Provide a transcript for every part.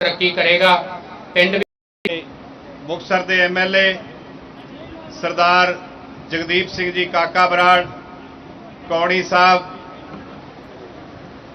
ਤਰੱਕੀ ਕਰੇਗਾ। ਪਿੰਡ ਵੀ ਮੁਕਤਸਰ ਦੇ ਐਮਐਲਏ ਸਰਦਾਰ ਜਗਦੀਪ ਸਿੰਘ ਜੀ ਕਾਕਾ ਬਰਾੜ ਕੌਣੀ ਸਾਹਿਬ,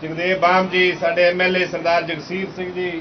ਜਗਦੇਵ ਬਾਮ ਜੀ, ਸਾਡੇ ਐਮਐਲਏ ਸਰਦਾਰ ਜਗਸੀਰ ਸਿੰਘ ਜੀ,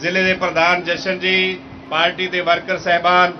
ਜ਼ਿਲ੍ਹੇ ਦੇ ਪ੍ਰਧਾਨ ਜਸ਼ਨ ਜੀ, ਪਾਰਟੀ ਦੇ ਵਰਕਰ ਸਹਿਬਾਨ,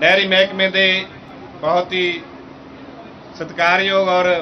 ਨਹਿਰੀ ਮਹਿਕਮੇ ਦੇ ਬਹੁਤ ਹੀ ਸਤਿਕਾਰਯੋਗ ਔਰ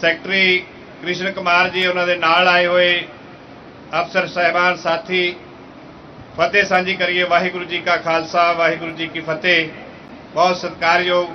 ਸੈਕਟਰੀ ਕ੍ਰਿਸ਼ਨ ਕੁਮਾਰ ਜੀ ਉਹਨਾਂ ਦੇ ਨਾਲ ਆਏ ਹੋਏ ਅਫਸਰ ਸਹਿਬਾਨ ਸਾਥੀ, ਫਤਿਹ ਸਾਂਝੀ ਕਰੀਏ। ਵਾਹਿਗੁਰੂ ਜੀ ਕਾ ਖਾਲਸਾ, ਵਾਹਿਗੁਰੂ ਜੀ ਕੀ ਫਤਿਹ। ਬਹੁਤ ਸਤਿਕਾਰਯੋਗ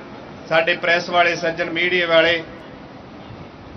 ਸਾਡੇ ਪ੍ਰੈਸ ਵਾਲੇ, ਸੱਜਣ ਮੀਡੀਆ ਵਾਲੇ।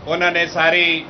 ਉਹਨਾਂ ਨੇ ਸਾਰੀ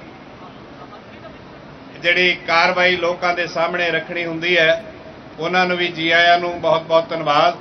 ਜਿਹੜੀ ਕਾਰਵਾਈ ਲੋਕਾਂ ਦੇ ਸਾਹਮਣੇ ਰੱਖਣੀ ਹੁੰਦੀ ਹੈ, ਉਹਨਾਂ ਨੂੰ ਵੀ ਜੀ ਆਇਆਂ ਨੂੰ ਬਹੁਤ ਬਹੁਤ ਧੰਨਵਾਦ।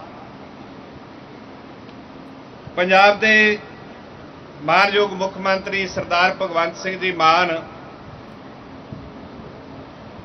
ਪੰਜਾਬ ਦੇ ਮਾਨਯੋਗ ਮੁੱਖ ਮੰਤਰੀ ਸਰਦਾਰ ਭਗਵੰਤ ਸਿੰਘ ਜੀ ਮਾਨ,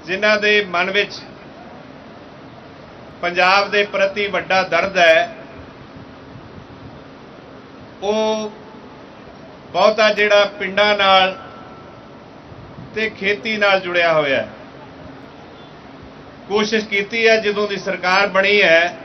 ਜਿਨ੍ਹਾਂ ਦੇ ਮਨ ਵਿੱਚ ਪੰਜਾਬ ਦੇ ਪ੍ਰਤੀ ਵੱਡਾ ਦਰਦ ਹੈ, ਉਹ ਬਹੁਤਾ ਜਿਹੜਾ ਪਿੰਡਾਂ ਨਾਲ ਤੇ ਖੇਤੀ ਨਾਲ ਜੁੜਿਆ ਹੋਇਆ ਹੈ। ਕੋਸ਼ਿਸ਼ ਕੀਤੀ ਹੈ, ਜਦੋਂ ਦੀ ਸਰਕਾਰ ਬਣੀ ਹੈ,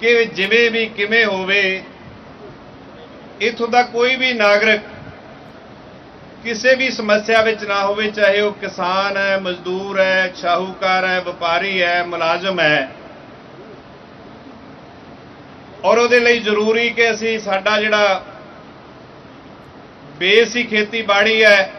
ਕਿ ਜਿਵੇਂ ਵੀ ਕਿਵੇਂ ਹੋਵੇ ਇਥੋਂ ਦਾ ਕੋਈ ਵੀ ਨਾਗਰਿਕ ਕਿਸੇ ਵੀ ਸਮੱਸਿਆ ਵਿੱਚ ਨਾ ਹੋਵੇ, ਚਾਹੇ ਉਹ ਕਿਸਾਨ ਹੈ, ਮਜ਼ਦੂਰ ਹੈ, ਸ਼ਾਹੂਕਾਰ ਹੈ, ਵਪਾਰੀ ਹੈ, ਮੁਲਾਜ਼ਮ ਹੈ। ਔਰ ਉਹਦੇ ਲਈ ਜ਼ਰੂਰੀ ਕਿ ਅਸੀਂ ਸਾਡਾ ਜਿਹੜਾ ਬੇਸ ਹੀ ਖੇਤੀਬਾੜੀ ਹੈ,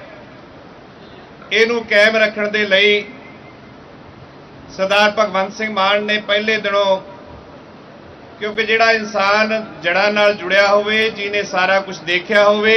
ਇਹਨੂੰ ਕਾਇਮ ਰੱਖਣ ਦੇ ਲਈ ਸਰਦਾਰ ਭਗਵੰਤ ਸਿੰਘ ਮਾਨ ਨੇ ਪਹਿਲੇ ਦਿਨੋਂ ਕਿਉਂਕਿ ਜਿਹੜਾ ਇਨਸਾਨ ਜੜਾਂ ਨਾਲ ਜੁੜਿਆ ਹੋਵੇ, ਜਿਹਨੇ ਸਾਰਾ ਕੁਝ ਦੇਖਿਆ ਹੋਵੇ,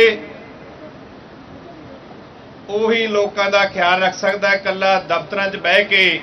ਉਹੀ ਲੋਕਾਂ ਦਾ ਖਿਆਲ ਰੱਖ ਸਕਦਾ ਹੈ, ਇਕੱਲਾ ਦਫ਼ਤਰਾਂ 'ਚ ਬਹਿ ਕੇ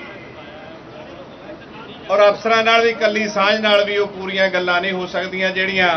ਔਰ ਅਫਸਰਾਂ ਨਾਲ ਵੀ, ਇਕੱਲੀ ਸਾਂਝ ਨਾਲ ਵੀ ਉਹ ਪੂਰੀਆਂ ਗੱਲਾਂ ਨਹੀਂ ਹੋ ਸਕਦੀਆਂ, ਜਿਹੜੀਆਂ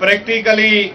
ਪ੍ਰੈਕਟੀਕਲੀ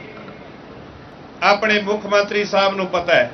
ਆਪਣੇ ਮੁੱਖ ਮੰਤਰੀ ਸਾਹਿਬ ਨੂੰ ਪਤਾ ਹੈ।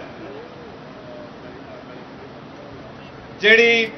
ਜਿਹੜੀ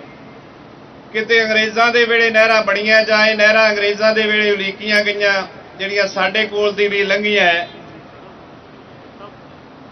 ਕਿਤੇ ਅੰਗਰੇਜ਼ਾਂ ਦੇ ਵੇਲੇ ਨਹਿਰਾਂ ਬਣੀਆਂ ਜਾਂ ਇਹ ਨਹਿਰਾਂ ਅੰਗਰੇਜ਼ਾਂ ਦੇ ਵੇਲੇ ਉਲੀਕੀਆਂ ਗਈਆਂ, ਜਿਹੜੀਆਂ ਸਾਡੇ ਕੋਲ ਦੀ ਵੀ ਲੰਘੀਆਂ ਹੈ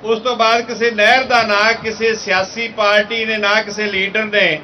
ਉਸ ਤੋਂ ਬਾਅਦ ਕਿਸੇ ਨਹਿਰ ਦਾ ਨਾ ਕਿਸੇ ਸਿਆਸੀ ਪਾਰਟੀ ਨੇ, ਨਾ ਕਿਸੇ ਲੀਡਰ ਨੇ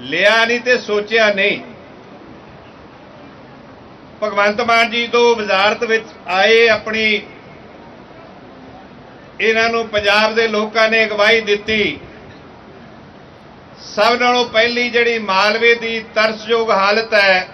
ਲਿਆ ਨਹੀਂ ਤੇ ਸੋਚਿਆ ਨਹੀਂ। ਭਗਵੰਤ ਮਾਨ ਜੀ ਤੋਂ ਵਜ਼ਾਰਤ ਵਿੱਚ ਆਏ ਆਪਣੀ ਇਹਨਾਂ ਨੂੰ ਪੰਜਾਬ ਦੇ ਲੋਕਾਂ ਨੇ ਅਗਵਾਈ ਦਿੱਤੀ। ਸਭ ਨਾਲੋਂ ਪਹਿਲੀ ਜਿਹੜੀ ਮਾਲਵੇ ਦੀ ਤਰਸਯੋਗ ਹਾਲਤ ਹੈ,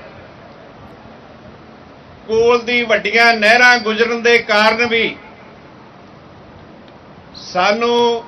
ਕੋਲ ਦੀ ਵੱਡੀਆਂ ਨਹਿਰਾਂ ਗੁਜ਼ਰਨ ਦੇ ਕਾਰਨ ਵੀ ਸਾਨੂੰ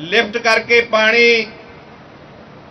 ਲਿਫਟ ਕਰਕੇ ਪਾਣੀ,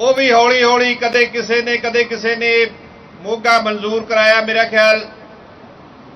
ਉਹ ਵੀ ਹੌਲੀ ਹੌਲੀ ਕਦੇ ਕਿਸੇ ਨੇ, ਕਦੇ ਕਿਸੇ ਨੇ ਮੋਗਾ ਮਨਜ਼ੂਰ ਕਰਾਇਆ ਮੇਰਾ ਖਿਆਲ।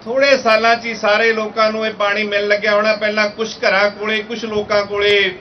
ਥੋੜੇ ਸਾਲਾਂ 'ਚ ਹੀ ਸਾਰੇ ਲੋਕਾਂ ਨੂੰ ਇਹ ਪਾਣੀ ਮਿਲਣ ਲੱਗਿਆ ਹੋਣਾ, ਪਹਿਲਾਂ ਕੁਝ ਘਰਾਂ ਕੋਲੇ ਕੁਝ ਲੋਕਾਂ ਕੋਲੇ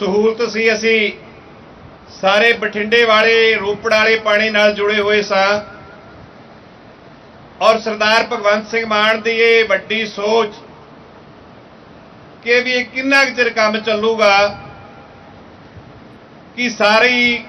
ਸਹੂਲਤ ਸੀ, ਅਸੀਂ ਸਾਰੇ ਬਠਿੰਡੇ ਵਾਲੇ, ਰੋਪੜ ਵਾਲੇ ਪਾਣੀ ਨਾਲ ਜੁੜੇ ਹੋਏ ਸਾਂ। ਔਰ ਸਰਦਾਰ ਭਗਵੰਤ ਸਿੰਘ ਮਾਨ ਦੀ ਇਹ ਵੱਡੀ ਸੋਚ ਕਿ ਵੀ ਇਹ ਕਿੰਨਾ ਕੁ ਚਿਰ ਕੰਮ ਚੱਲੂਗਾ ਕਿ ਸਾਰੀ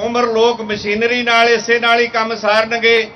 ਉਮਰ ਲੋਕ ਮਸ਼ੀਨਰੀ ਨਾਲ ਇਸੇ ਨਾਲ ਹੀ ਕੰਮ ਸਾਰਨਗੇ।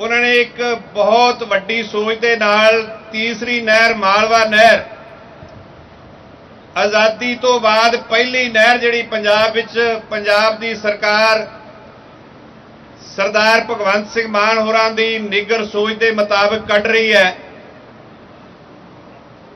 ਉਹਨਾਂ ਨੇ ਇੱਕ ਬਹੁਤ ਵੱਡੀ ਸੋਚ ਦੇ ਨਾਲ ਤੀਸਰੀ ਨਹਿਰ, ਮਾਲਵਾ ਨਹਿਰ ਆਜ਼ਾਦੀ ਤੋਂ ਬਾਅਦ ਪਹਿਲੀ ਨਹਿਰ ਜਿਹੜੀ ਪੰਜਾਬ ਵਿੱਚ, ਪੰਜਾਬ ਦੀ ਸਰਕਾਰ ਸਰਦਾਰ ਭਗਵੰਤ ਸਿੰਘ ਮਾਨ ਹੋਰਾਂ ਦੀ ਨਿੱਗਰ ਸੋਚ ਦੇ ਮੁਤਾਬਕ ਕੱਢ ਰਹੀ ਹੈ।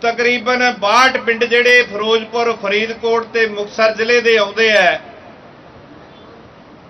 ਤਕਰੀਬਨ 62 ਪਿੰਡ ਜਿਹੜੇ ਫਿਰੋਜ਼ਪੁਰ, ਫਰੀਦਕੋਟ ਤੇ ਮੁਕਤਸਰ ਜ਼ਿਲ੍ਹੇ ਦੇ ਆਉਂਦੇ ਆ।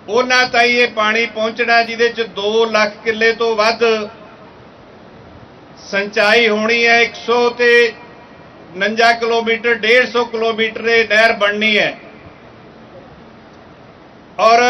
ਉਹਨਾਂ ਤਾਈ ਇਹ ਪਾਣੀ ਪਹੁੰਚਣਾ ਜਿਹਦੇ ਚ 2 ਲੱਖ ਕਿੱਲੇ ਤੋਂ ਵੱਧ ਸਿੰਚਾਈ ਹੋਣੀ ਹੈ 100 ਤੇ 49 ਕਿਲੋਮੀਟਰ 150 ਕਿਲੋਮੀਟਰ ਇਹ ਨਹਿਰ ਬਣਨੀ ਹੈ। ਔਰ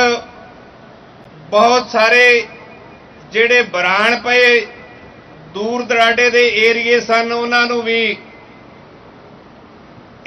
ਬਹੁਤ ਸਾਰੇ ਜਿਹੜੇ ਬਰਾਨ ਪਏ ਦੂਰ ਦਰਾਡੇ ਦੇ ਏਰੀਏ ਸਨ, ਉਹਨਾਂ ਨੂੰ ਵੀ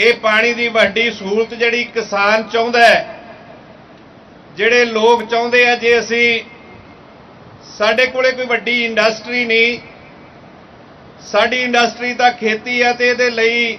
ਇਹ ਪਾਣੀ ਦੀ ਵੱਡੀ ਸਹੂਲਤ ਜਿਹੜੀ ਕਿਸਾਨ ਚਾਹੁੰਦਾ ਹੈ, ਜਿਹੜੇ ਲੋਕ ਚਾਹੁੰਦੇ ਆ ਜੇ ਅਸੀਂ ਸਾਡੇ ਕੋਲੇ ਕੋਈ ਵੱਡੀ ਇੰਡਸਟਰੀ ਨਹੀਂ ਸਾਡੀ ਇੰਡਸਟਰੀ ਤਾਂ ਖੇਤੀ ਹੈ ਤੇ ਇਹਦੇ ਲਈ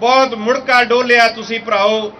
ਬਹੁਤ ਮੁੜਕਾ ਡੋਲਿਆ ਤੁਸੀਂ ਭਰਾਓ।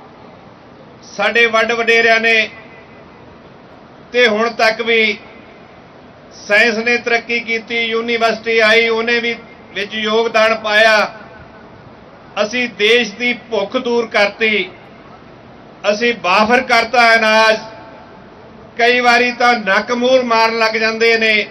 ਸਾਡੇ ਵੱਡ ਵਡੇਰਿਆਂ ਨੇ ਤੇ ਹੁਣ ਤੱਕ ਵੀ ਸਾਇੰਸ ਨੇ ਤਰੱਕੀ ਕੀਤੀ, ਯੂਨੀਵਰਸਿਟੀ ਆਈ, ਉਹਨੇ ਵੀ ਵਿੱਚ ਯੋਗਦਾਨ ਪਾਇਆ। ਅਸੀਂ ਦੇਸ਼ ਦੀ ਭੁੱਖ ਦੂਰ ਕਰਤੀ। ਅਸੀਂ ਬਾਫਰ ਕਰਤਾ ਅਨਾਜ। ਕਈ ਵਾਰੀ ਤਾਂ ਨੱਕ ਮੂਰ ਮਾਰਨ ਲੱਗ ਜਾਂਦੇ ਨੇ।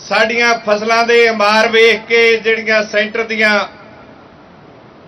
ਸਾਡੀਆਂ ਫਸਲਾਂ ਦੇ ਅੰਬਾਰ ਵੇਖ ਕੇ ਜਿਹੜੀਆਂ ਸੈਂਟਰ ਦੀਆਂ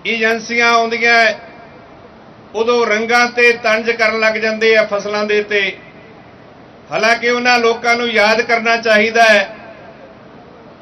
ਏਜੰਸੀਆਂ ਆਉਂਦੀਆਂ, ਉਦੋਂ ਰੰਗਾਂ ਤੇ ਤੰਜ ਕਰਨ ਲੱਗ ਜਾਂਦੇ ਆ ਫਸਲਾਂ ਦੇ ਤੇ ਹਾਲਾਂਕਿ ਉਹਨਾਂ ਲੋਕਾਂ ਨੂੰ ਯਾਦ ਕਰਨਾ ਚਾਹੀਦਾ ਹੈ,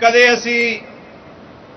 ਕਦੇ ਅਸੀਂ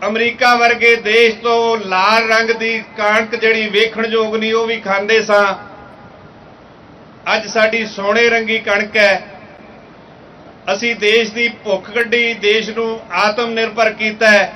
ਅਮਰੀਕਾ ਵਰਗੇ ਦੇਸ਼ ਤੋਂ ਲਾਲ ਰੰਗ ਦੀ ਕਣਕ ਜਿਹੜੀ ਵੇਖਣ ਯੋਗ ਨਹੀਂ, ਉਹ ਵੀ ਖਾਂਦੇ ਸਾਂ। ਅੱਜ ਸਾਡੀ ਸੋਹਣੇ ਰੰਗੀ ਕਣਕ ਹੈ। ਅਸੀਂ ਦੇਸ਼ ਦੀ ਭੁੱਖ ਕੱਢੀ, ਦੇਸ਼ ਨੂੰ ਆਤਮ ਨਿਰਭਰ ਕੀਤਾ ਹੈ।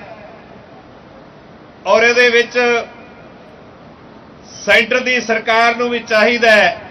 ਔਰ ਇਹਦੇ ਵਿੱਚ ਸੈਂਟਰ ਦੀ ਸਰਕਾਰ ਨੂੰ ਵੀ ਚਾਹੀਦਾ ਹੈ।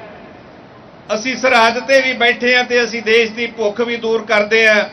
ਅਸੀਂ ਸਰਹੱਦ ਤੇ ਵੀ ਬੈਠੇ ਹਾਂ ਤੇ ਅਸੀਂ ਦੇਸ਼ ਦੀ ਭੁੱਖ ਵੀ ਦੂਰ ਕਰਦੇ ਹਾਂ।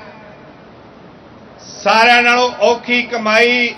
ਸਾਰਿਆਂ ਨਾਲੋਂ ਔਖੀ ਕਮਾਈ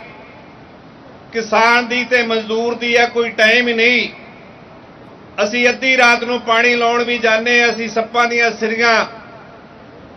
ਕਿਸਾਨ ਦੀ ਤੇ ਮਜ਼ਦੂਰ ਦੀ ਆ, ਕੋਈ ਟਾਈਮ ਹੀ ਨਹੀਂ। ਅਸੀਂ ਅੱਧੀ ਰਾਤ ਨੂੰ ਪਾਣੀ ਲਾਉਣ ਵੀ ਜਾਂਦੇ ਹਾਂ, ਅਸੀਂ ਸੱਪਾਂ ਦੀਆਂ ਸਿਰੀਆਂ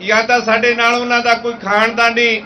ਜਾਂ ਤਾਂ ਸਾਡੇ ਨਾਲ ਉਹਨਾਂ ਦਾ ਕੋਈ ਖਾਨਦਾਨੀ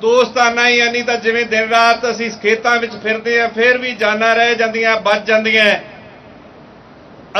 ਦੋਸਤਾਨਾ ਹੀ ਆ, ਨਹੀਂ ਤਾਂ ਜਿਵੇਂ ਦਿਨ ਰਾਤ ਅਸੀਂ ਖੇਤਾਂ ਵਿੱਚ ਫਿਰਦੇ ਆ ਫਿਰ ਵੀ ਜਾਨਾਂ ਰਹਿ ਜਾਂਦੀਆਂ ਬਚ ਜਾਂਦੀਆਂ।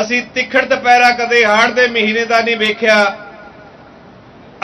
ਅਸੀਂ ਤਿੱਖੜ ਦੁਪਹਿਰਾ ਕਦੇ ਹਾੜ ਦੇ ਮਹੀਨੇ ਦਾ ਨਹੀਂ ਵੇਖਿਆ।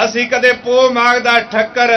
ਅਸੀਂ ਕਦੇ ਪੋਹ ਮਾਗ ਦਾ ਠੱਕਰ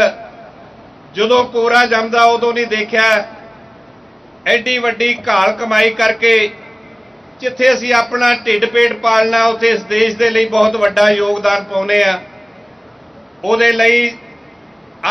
ਜਦੋਂ ਕੋਰਾ ਜੰਮਦਾ ਉਦੋਂ ਨਹੀਂ ਦੇਖਿਆ। ਐਡੀ ਵੱਡੀ ਘਾਲ ਕਮਾਈ ਕਰਕੇ ਜਿੱਥੇ ਅਸੀਂ ਆਪਣਾ ਢਿੱਡ ਪੇਟ ਪਾਲਣਾ, ਉੱਥੇ ਇਸ ਦੇਸ਼ ਦੇ ਲਈ ਬਹੁਤ ਵੱਡਾ ਯੋਗਦਾਨ ਪਾਉਨੇ ਆ ਉਹਦੇ ਲਈ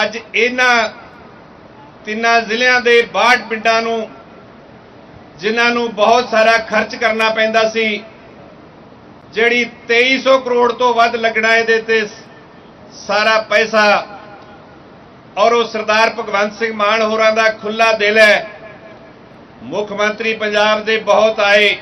ਅੱਜ ਇਹਨਾਂ ਤਿੰਨਾਂ ਜ਼ਿਲ੍ਹਿਆਂ ਦੇ 62 ਪਿੰਡਾਂ ਨੂੰ, ਜਿਨ੍ਹਾਂ ਨੂੰ ਬਹੁਤ ਸਾਰਾ ਖਰਚ ਕਰਨਾ ਪੈਂਦਾ ਸੀ, ਜਿਹੜੀ 2300 ਕਰੋੜ ਤੋਂ ਵੱਧ ਲੱਗਣਾ ਇਹਦੇ ਤੇ ਸਾਰਾ ਪੈਸਾ, ਔਰ ਉਹ ਸਰਦਾਰ ਭਗਵੰਤ ਸਿੰਘ ਮਾਨ ਹੋਰਾਂ ਦਾ ਖੁੱਲਾ ਦਿਲ ਹੈ। ਮੁੱਖ ਮੰਤਰੀ ਪੰਜਾਬ ਦੇ ਬਹੁਤ ਆਏ।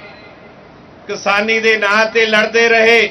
ਕਿਸਾਨੀ ਦੇ ਨਾਂ ਤੇ ਲੜਦੇ ਰਹੇ।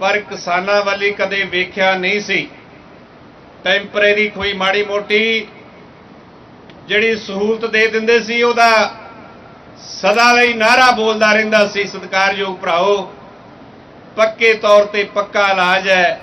ਪਰ ਕਿਸਾਨਾਂ ਵਾਲੀ ਕਦੇ ਵੇਖਿਆ ਨਹੀਂ ਸੀ। ਟੈਂਪਰੇਰੀ ਕੋਈ ਮਾੜੀ ਮੋਟੀ ਜਿਹੜੀ ਸਹੂਲਤ ਦੇ ਦਿੰਦੇ ਸੀ, ਉਹਦਾ ਸਦਾ ਲਈ ਨਾਰਾ ਬੋਲਦਾ ਰਹਿੰਦਾ ਸੀ, ਸਤਿਕਾਰਯੋਗ ਭਰਾਓ। ਪੱਕੇ ਤੌਰ ਤੇ ਪੱਕਾ ਇਲਾਜ ਹੈ।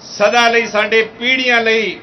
ਸਦਾ ਲਈ ਸਾਡੇ ਪੀੜ੍ਹੀਆਂ ਲਈ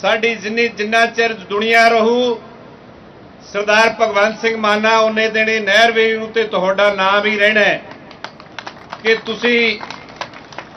ਸਾਡੀ ਜਿੰਨੀ ਜਿੰਨਾ ਚਿਰ ਦੁਨੀਆ ਰਹੂ ਸਰਦਾਰ ਭਗਵੰਤ ਸਿੰਘ ਮਾਨਾ, ਉਹਨੇ ਦਿਨੇ ਨਹਿਰ ਵੇਵ ਉਤੇ ਤੁਹਾਡਾ ਨਾਮ ਹੀ ਰਹਿਣਾ ਕਿ ਤੁਸੀਂ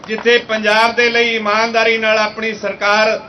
ਜਿੱਥੇ ਪੰਜਾਬ ਦੇ ਲਈ ਇਮਾਨਦਾਰੀ ਨਾਲ ਆਪਣੀ ਸਰਕਾਰ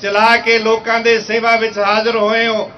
ਚਲਾ ਕੇ ਲੋਕਾਂ ਦੇ ਸੇਵਾ ਵਿੱਚ ਹਾਜ਼ਰ ਹੋਏ ਹੋ,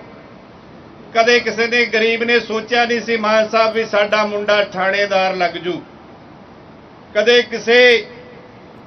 ਕਦੇ ਕਿਸੇ ਨੇ ਗਰੀਬ ਨੇ ਸੋਚਿਆ ਨਹੀਂ ਸੀ ਮਾਨ ਸਾਹਿਬ ਵੀ ਸਾਡਾ ਮੁੰਡਾ ਥਾਣੇਦਾਰ ਲੱਗ ਜੂ। ਕਦੇ ਕਿਸੇ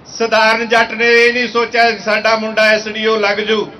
ਸਧਾਰਨ ਜੱਟ ਨੇ ਇਹ ਨਹੀਂ ਸੋਚਿਆ ਸਾਡਾ ਮੁੰਡਾ ਐਸਡੀਓ ਲੱਗ ਜੂ।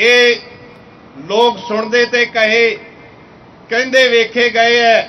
ਇਹ ਲੋਕ ਸੁਣਦੇ ਤੇ ਕਹੇ, ਕਹਿੰਦੇ ਵੇਖੇ ਗਏ ਐ।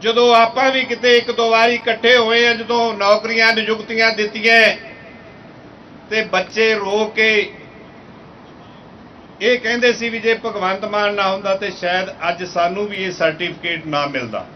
ਜਦੋਂ ਆਪਾਂ ਵੀ ਕਿਤੇ ਇੱਕ ਦੋ ਵਾਰੀ ਇਕੱਠੇ ਹੋਏ ਆ, ਜਦੋਂ ਨੌਕਰੀਆਂ, ਨਿਯੁਕਤੀਆਂ ਦਿੱਤੀਆਂ ਤੇ ਬੱਚੇ ਰੋ ਕੇ ਇਹ ਕਹਿੰਦੇ ਸੀ ਵੀ ਜੇ ਭਗਵੰਤ ਮਾਨ ਨਾ ਹੁੰਦਾ ਤੇ ਸ਼ਾਇਦ ਅੱਜ ਸਾਨੂੰ ਵੀ ਇਹ ਸਰਟੀਫਿਕੇਟ ਨਾ ਮਿਲਦਾ।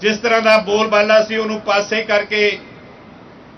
ਜਿਸ ਤਰ੍ਹਾਂ ਦਾ ਬੋਲਬਾਲਾ ਸੀ, ਉਹਨੂੰ ਪਾਸੇ ਕਰਕੇ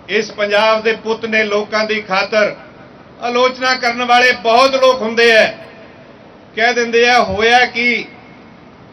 ਇਸ ਪੰਜਾਬ ਦੇ ਪੁੱਤ ਨੇ ਲੋਕਾਂ ਦੀ ਖਾਤਰ ਆਲੋਚਨਾ ਕਰਨ ਵਾਲੇ ਬਹੁਤ ਲੋਕ ਹੁੰਦੇ ਐ। ਕਹਿ ਦਿੰਦੇ ਆ, ਹੋਇਆ ਕੀ?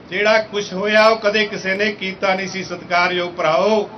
ਜਿਹੜਾ ਕੁਝ ਹੋਇਆ, ਉਹ ਕਦੇ ਕਿਸੇ ਨੇ ਕੀਤਾ ਨਹੀਂ ਸੀ। ਸਤਿਕਾਰਯੋਗ ਭਰਾਓ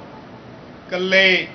ਕੱਲੇ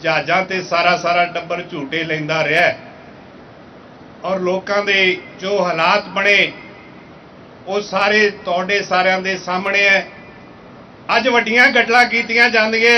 ਜਹਾਜ਼ਾਂ ਤੇ ਸਾਰਾ ਸਾਰਾ ਟੱਬਰ ਝੂਟੇ ਲੈਂਦਾ ਰਿਹਾ ਔਰ ਲੋਕਾਂ ਦੇ ਜੋ ਹਾਲਾਤ ਬਣੇ, ਉਹ ਸਾਰੇ ਤੁਹਾਡੇ ਸਾਰਿਆਂ ਦੇ ਸਾਹਮਣੇ ਹੈ ਅੱਜ ਵੱਡੀਆਂ ਗੱਲਾਂ ਕੀਤੀਆਂ ਜਾਂਦੀਆਂ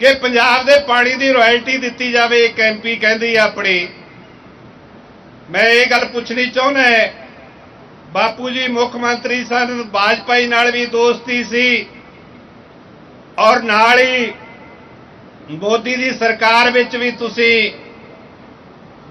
ਕਿ ਪੰਜਾਬ ਦੇ ਪਾਣੀ ਦੀ ਰਾਇਲਟੀ ਦਿੱਤੀ ਜਾਵੇ, ਇੱਕ ਐਮਪੀ ਕਹਿੰਦੀ ਆ ਆਪਣੀ। ਮੈਂ ਇਹ ਗੱਲ ਪੁੱਛਣੀ ਚਾਹੁੰਦਾ ਬਾਪੂ ਜੀ, ਮੁੱਖ ਮੰਤਰੀ ਸਨ, ਬਾਜਪਾਈ ਨਾਲ ਵੀ ਦੋਸਤੀ ਸੀ ਔਰ ਨਾਲ ਹੀ ਮੋਦੀ ਦੀ ਸਰਕਾਰ ਵਿੱਚ ਵੀ ਤੁਸੀਂ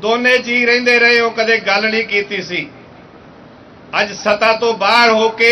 ਦੋਨੇ ਜੀ ਰਹਿੰਦੇ ਰਹੇ ਹੋ, ਕਦੇ ਗੱਲ ਨਹੀਂ ਕੀਤੀ ਸੀ। ਅੱਜ ਸਤਾ ਤੋਂ ਬਾਹਰ ਹੋ ਕੇ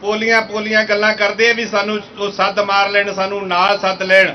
ਪੋਲੀਆਂ ਪੋਲੀਆਂ ਗੱਲਾਂ ਕਰਦੇ ਵੀ ਸਾਨੂੰ ਉਹ ਸੱਦ ਮਾਰ ਲੈਣ, ਸਾਨੂੰ ਨਾਲ ਸੱਦ ਲੈਣ।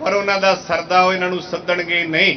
ਪਰ ਉਹਨਾਂ ਦਾ ਸਰਦਾ ਉਹ ਇਹਨਾਂ ਨੂੰ ਸੱਦਣਗੇ ਨਹੀਂ।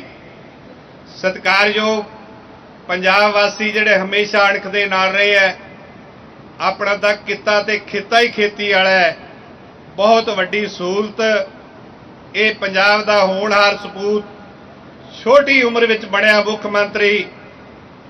ਸਤਿਕਾਰਯੋਗ ਪੰਜਾਬ ਵਾਸੀ ਜਿਹੜੇ ਹਮੇਸ਼ਾ ਅਣਖ ਦੇ ਨਾਲ ਰਹੇ ਐ, ਆਪਣਾ ਤਾਂ ਕਿੱਤਾ ਤੇ ਖਿੱਤਾ ਹੀ ਖੇਤੀ ਵਾਲਾ ਹੈ ਬਹੁਤ ਵੱਡੀ ਸਹੂਲਤ ਇਹ ਪੰਜਾਬ ਦਾ ਹੋਣਹਾਰ ਸਪੂਤ ਛੋਟੀ ਉਮਰ ਵਿੱਚ ਬਣਿਆ ਮੁੱਖ ਮੰਤਰੀ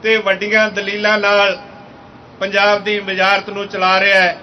ਤੇ ਵੱਡੀਆਂ ਦਲੀਲਾਂ ਨਾਲ ਪੰਜਾਬ ਦੀ ਵਜ਼ਾਰਤ ਨੂੰ ਚਲਾ ਰਿਹਾ ਹੈ।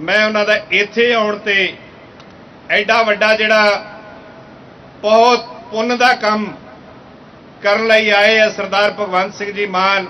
ਮੈਂ ਉਹਨਾਂ ਦਾ ਇੱਥੇ ਆਉਣ ਤੇ ਐਡਾ ਵੱਡਾ ਜਿਹੜਾ ਬਹੁਤ ਪੁੰਨ ਦਾ ਕੰਮ ਕਰਨ ਲਈ ਆਏ ਆ ਸਰਦਾਰ ਭਗਵੰਤ ਸਿੰਘ ਜੀ ਮਾਨ,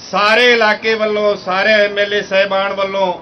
ਸਾਰੇ ਇਲਾਕੇ ਵੱਲੋਂ, ਸਾਰੇ ਐਮਐਲਏ ਸਹਿਬਾਨ ਵੱਲੋਂ,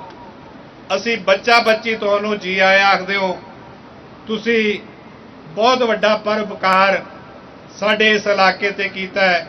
ਅਸੀਂ ਬੱਚਾ ਬੱਚੀ ਤੁਹਾਨੂੰ ਜੀ ਆਇਆ ਆਖਦੇ ਹੋ, ਤੁਸੀਂ ਬਹੁਤ ਵੱਡਾ ਪਰਉਪਕਾਰ ਸਾਡੇ ਇਸ ਇਲਾਕੇ ਤੇ ਕੀਤਾ ਹੈ।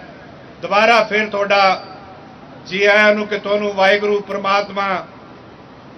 ਦੁਬਾਰਾ ਫਿਰ ਤੁਹਾਡਾ ਜੀ ਆਇਆਂ ਨੂੰ ਕਿ ਤੁਹਾਨੂੰ ਵਾਹਿਗੁਰੂ, ਪ੍ਰਮਾਤਮਾ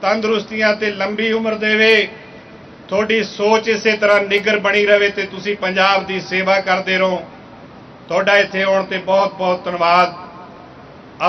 ਤੰਦਰੁਸਤੀਆਂ ਤੇ ਲੰਬੀ ਉਮਰ ਦੇਵੇ, ਤੁਹਾਡੀ ਸੋਚ ਇਸੇ ਤਰ੍ਹਾਂ ਨਿਗਰ ਬਣੀ ਰਹੇ ਤੇ ਤੁਸੀਂ ਪੰਜਾਬ ਦੀ ਸੇਵਾ ਕਰਦੇ ਰਹੋ। ਤੁਹਾਡਾ ਇੱਥੇ ਆਉਣ ਤੇ ਬਹੁਤ ਬਹੁਤ ਧੰਨਵਾਦ।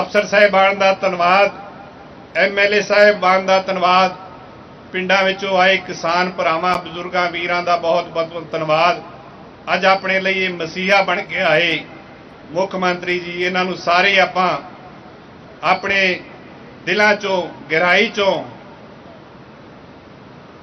ਅਫਸਰ ਸਾਹਿਬਾਨ ਦਾ ਧੰਨਵਾਦ ਐਮਐਲਏ ਸਾਹਿਬਾਨ ਦਾ ਧੰਨਵਾਦ, ਪਿੰਡਾਂ ਵਿੱਚੋਂ ਆਏ ਕਿਸਾਨ ਭਰਾਵਾਂ, ਬਜ਼ੁਰਗਾਂ, ਵੀਰਾਂ ਦਾ ਬਹੁਤ ਬਹੁਤ ਧੰਨਵਾਦ। ਅੱਜ ਆਪਣੇ ਲਈ ਇਹ ਮਸੀਹਾ ਬਣ ਕੇ ਆਏ। ਮੁੱਖ ਮੰਤਰੀ ਜੀ, ਇਹਨਾਂ ਨੂੰ ਸਾਰੇ ਆਪਾਂ ਆਪਣੇ ਦਿਲਾਂ ਚੋਂ, ਗਹਿਰਾਈ ਚੋਂ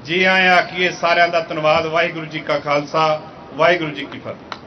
ਜੀ ਆਇਆਂ ਆਖੀਏ ਸਾਰਿਆਂ ਦਾ ਧੰਨਵਾਦ, ਵਾਹਿਗੁਰੂ ਜੀ ਕਾ ਖਾਲਸਾ, ਵਾਹਿਗੁਰੂ ਜੀ ਕੀ ਫਤਿਹ।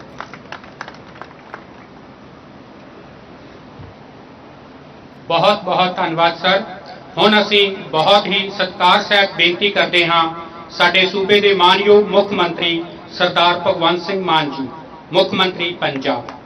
ਬਹੁਤ ਬਹੁਤ ਧੰਨਵਾਦ, ਸਰ। ਹੁਣ ਅਸੀਂ ਬਹੁਤ ਹੀ ਸਤਿਕਾਰ ਸਹਿਤ ਬੇਨਤੀ ਕਰਦੇ ਹਾਂ, ਸਾਡੇ ਸੂਬੇ ਦੇ ਮਾਨਯੋਗ ਮੁੱਖ ਮੰਤਰੀ ਸਰਦਾਰ ਭਗਵੰਤ ਸਿੰਘ ਮਾਨ ਜੀ, ਮੁੱਖ ਮੰਤਰੀ ਪੰਜਾਬ।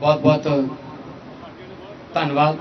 ਬਹੁਤ ਬਹੁਤ ਧੰਨਵਾਦ।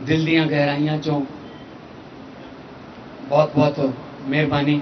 ਦਿਲ ਦੀਆਂ ਗਹਿਰਾਈਆਂ ਚੋਂ ਬਹੁਤ ਬਹੁਤ ਮਿਹਰਬਾਨੀ।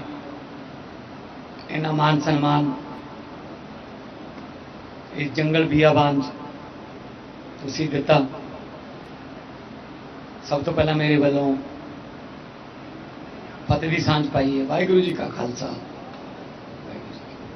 ਇਹਨਾਂ ਮਾਨ ਸਨਮਾਨ ਇਸ ਜੰਗਲ ਬਿਆਬਾਨ 'ਚ ਤੁਸੀਂ ਦਿੱਤਾ। ਸਭ ਤੋਂ ਪਹਿਲਾਂ ਮੇਰੇ ਵੱਲੋਂ ਫਤਿਹ ਦੀ ਸਾਂਝ ਪਾਈ ਹੈ। ਵਾਹਿਗੁਰੂ ਜੀ ਕਾ ਖਾਲਸਾ ਵਾਹਿਗੁਰੂ ਜੀ ਕੀ ਫਤਿਹ।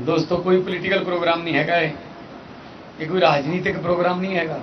ਦੋਸਤੋ, ਕੋਈ ਪੋਲੀਟੀਕਲ ਪ੍ਰੋਗਰਾਮ ਨਹੀਂ ਹੈਗਾ ਇਹ। ਇਹ ਕੋਈ ਰਾਜਨੀਤਿਕ ਪ੍ਰੋਗਰਾਮ ਨਹੀਂ ਹੈਗਾ।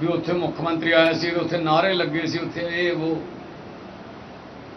ਵੀ ਉੱਥੇ ਮੁੱਖ ਮੰਤਰੀ ਆਇਆ ਸੀ ਉੱਥੇ ਨਾਰੇ ਲੱਗੇ ਸੀ, ਉੱਥੇ ਇਹ, ਉਹ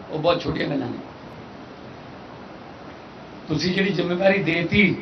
ਉਹ ਬਹੁਤ ਛੋਟੀਆਂ ਗੱਲਾਂ ਨੇ। ਤੁਸੀਂ ਜਿਹੜੀ ਜ਼ਿੰਮੇਵਾਰੀ ਦੇਤੀ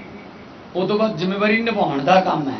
ਉਹ ਤੋਂ ਬਾਅਦ ਜ਼ਿੰਮੇਵਾਰੀ ਨਿਭਾਉਣ ਦਾ ਕੰਮ ਹੈ।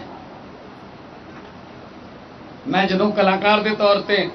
ਮੈਂ ਜਦੋਂ ਕਲਾਕਾਰ ਦੇ ਤੌਰ ਤੇ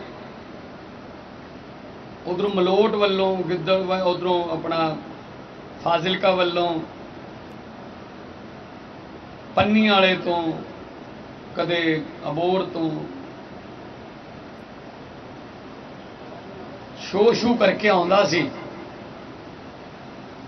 ਉਧਰੋਂ ਮਲੋਟ ਵੱਲੋਂ ਗਿੱਦੜ ਉਧਰੋਂ ਆਪਣਾ ਫਾਜ਼ਿਲਕਾ ਵੱਲੋਂ ਪੰਨੀ ਵਾਲੇ ਤੋਂ, ਕਦੇ ਅਬੋਰ ਤੋਂ ਸ਼ੋ ਸ਼ੂ ਕਰਕੇ ਆਉਂਦਾ ਸੀ,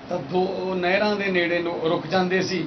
ਤਾਂ ਦੋ ਨਹਿਰਾਂ ਦੇ ਨੇੜੇ ਨੂੰ ਰੁਕ ਜਾਂਦੇ ਸੀ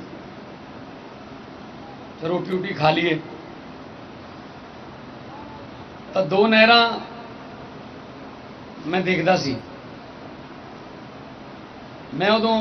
ਤੇ ਰੋਟੀ ਰੋਟੀ ਖਾ ਲਈਏ। ਤਾਂ ਦੋ ਨਹਿਰਾਂ ਮੈਂ ਦੇਖਦਾ ਸੀ। ਮੈਂ ਉਦੋਂ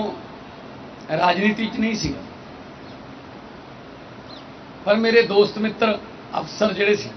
ਰਾਜਨੀਤੀ 'ਚ ਨਹੀਂ ਸੀਗਾ। ਪਰ ਮੇਰੇ ਦੋਸਤ ਮਿੱਤਰ ਅਫਸਰ ਜਿਹੜੇ ਸੀ,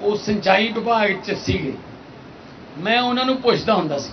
ਉਹ ਸਿੰਚਾਈ ਵਿਭਾਗ 'ਚ ਸੀਗੇ। ਮੈਂ ਉਹਨਾਂ ਨੂੰ ਪੁੱਛਦਾ ਹੁੰਦਾ ਸੀ,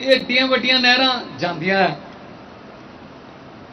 ਇਹ ਏਡੀਆਂ ਵੱਡੀਆਂ ਨਹਿਰਾਂ ਜਾਂਦੀਆਂ ਹੈ।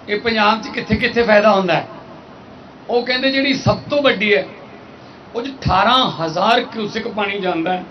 ਇਹ ਪੰਜਾਬ 'ਚ ਕਿੱਥੇ ਕਿੱਥੇ ਫਾਇਦਾ ਹੁੰਦਾ ਹੈ ਉਹ ਕਹਿੰਦੇ ਜਿਹੜੀ ਸਭ ਤੋਂ ਵੱਡੀ ਹੈ ਉਹ 'ਚ 18000 ਕਿਊਸਿਕ ਪਾਣੀ ਜਾਂਦਾ ਹੈ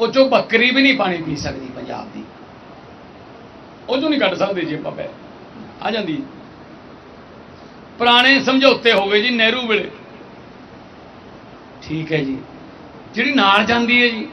ਉਹ ਚੋਂ ਬੱਕਰੀ ਵੀ ਨਹੀਂ ਪਾਣੀ ਪੀ ਸਕਦੀ ਪੰਜਾਬ ਦੀ। ਉਹ ਚੋਂ ਨਹੀਂ ਕੱਢ ਸਕਦੇ ਜੀ ਆਪਾਂ ਪੈ ਆ ਜਾਂਦੀ। ਹੈ। ਪੁਰਾਣੇ ਸਮਝੌਤੇ ਹੋ ਗਏ ਜੀ ਨਹਿਰੂ ਵੇਲੇ। ਠੀਕ ਹੈ ਜੀ। ਜਿਹੜੀ ਨਾਲ ਜਾਂਦੀ ਹੈ ਜੀ।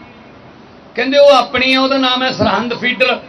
ਕਹਿੰਦੇ ਉਹ ਆਪਣੀ ਹੈ ਉਹਦਾ ਨਾਮ ਹੈ ਸਰਹੰਦ ਫੀਡਰ।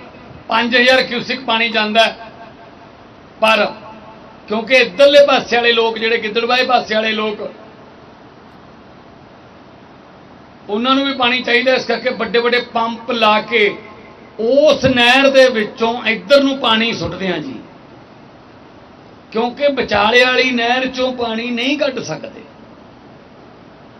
5000 ਕਿਊਸਿਕ ਪਾਣੀ ਜਾਂਦਾ ਪਰ ਕਿਉਂਕਿ ਇੱਧਰਲੇ ਪਾਸੇ ਵਾਲੇ ਲੋਕ ਜਿਹੜੇ ਗਿੱਦੜਬਾਏ ਪਾਸੇ ਵਾਲੇ ਲੋਕ ਉਹਨਾਂ ਨੂੰ ਵੀ ਪਾਣੀ ਚਾਹੀਦਾ ਇਸ ਕਰਕੇ ਵੱਡੇ ਵੱਡੇ ਪੰਪ ਲਾ ਕੇ ਉਸ ਨਹਿਰ ਦੇ ਵਿੱਚੋਂ ਇੱਧਰ ਨੂੰ ਪਾਣੀ ਸੁੱਟਦੇ ਆ ਜੀ। ਕਿਉਂਕਿ ਵਿਚਾਲੇ ਵਾਲੀ ਨਹਿਰ ਚੋਂ ਪਾਣੀ ਨਹੀਂ ਕੱਢ ਸਕਦੇ।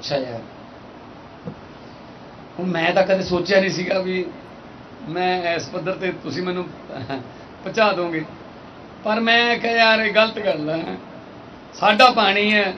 ਅੱਛਾ ਯਾਰ। ਹੁਣ ਮੈਂ ਤਾਂ ਕਦੇ ਸੋਚਿਆ ਨਹੀਂ ਸੀਗਾ ਵੀ ਮੈਂ ਇਸ ਪੱਧਰ ਤੇ ਤੁਸੀਂ ਮੈਨੂੰ ਪਹੁੰਚਾ ਦੋਗੇ। ਪਰ ਮੈਂ ਕਿਹਾ ਯਾਰ, ਇਹ ਗਲਤ ਗੱਲ ਹੈ। ਸਾਡਾ ਪਾਣੀ ਹੈ।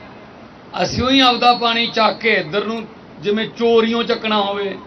ਅਸੀਂ ਹੀ ਆਪਦਾ ਪਾਣੀ ਚੱਕ ਕੇ ਇੱਧਰ ਨੂੰ ਜਿਵੇਂ ਚੋਰੀਆਂ ਚੱਕਣਾ ਹੋਵੇ।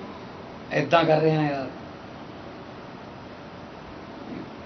ਐਦਾਂ ਕਰ ਰਹੇ ਯਾਰ।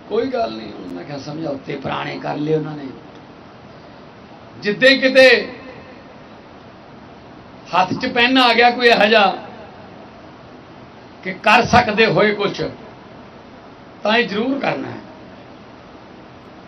ਕੋਈ ਗੱਲ ਨਹੀਂ। ਮੈਂ ਕਿਹਾ ਸਮਝੌਤੇ ਪੁਰਾਣੇ ਕਰ ਲਏ ਉਹਨਾਂ ਨੇ। ਜਿੱਦੇ ਕਿਤੇ ਹੱਥ 'ਚ ਪੈਨ ਆ ਗਿਆ ਕੋਈ ਇਹੋ ਜਿਹਾ ਕਿ ਕਰ ਸਕਦੇ ਹੋਏ ਕੁਝ ਤਾਂ ਇਹ ਜ਼ਰੂਰ ਕਰਨਾ ਹੈ।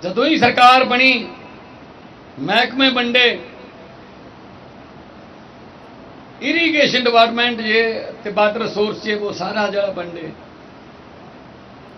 ਜਦੋਂ ਹੀ ਸਰਕਾਰ ਬਣੀ ਮਹਿਕਮੇ ਵੰਡੇ इरिगेशन डिपार्टमेंट ये ਤੇ ਵਾਟਰ ਰਿਸੋਰਸ ਜੇ ਉਹ ਸਾਰਾ ਜਿਹੜਾ ਵੰਡੇ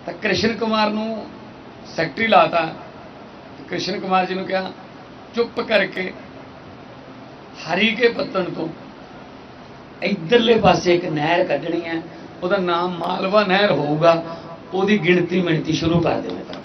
ਤਾਂ ਕ੍ਰਿਸ਼ਨ ਕੁਮਾਰ ਨੂੰ ਸੈਕਟਰੀ ਲਾਤਾ ਤੇ ਕ੍ਰਿਸ਼ਨ ਕੁਮਾਰ ਜੀ ਨੂੰ ਕਿਹਾ ਚੁੱਪ ਕਰਕੇ ਹਰੀ ਕੇ ਪੱਤਣ ਤੋਂ ਇਧਰਲੇ ਪਾਸੇ ਇੱਕ ਨਹਿਰ ਕੱਢਣੀ ਹੈ ਉਹਦਾ ਨਾਮ ਮਾਲਵਾ ਨਹਿਰ ਹੋਊਗਾ ਉਹਦੀ ਗਿਣਤੀ ਮਿਣਤੀ ਸ਼ੁਰੂ ਕਰ ਦੇਵੇ ਤਾਂ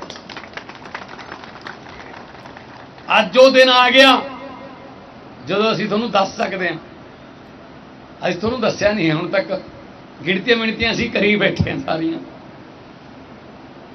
ਅੱਜ ਉਹ ਦਿਨ ਆ ਗਿਆ ਜਦੋਂ ਅਸੀਂ ਤੁਹਾਨੂੰ ਦੱਸ ਸਕਦੇ ਹਾਂ ਅੱਜ ਤੁਹਾਨੂੰ ਦੱਸਿਆ ਨਹੀਂ ਹੈ, ਹੁਣ ਤੱਕ ਗਿਣਤੀਆਂ ਮਿਣਤੀਆਂ ਅਸੀਂ ਕਰੀ ਬੈਠੇ ਹਾਂ ਸਾਰੀਆਂ।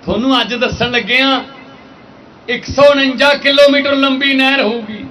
ਤੁਹਾਨੂੰ ਅੱਜ ਦੱਸਣ ਲੱਗੇ ਹਾਂ 149 ਕਿਲੋਮੀਟਰ ਲੰਬੀ ਨਹਿਰ ਹੋਊਗੀ।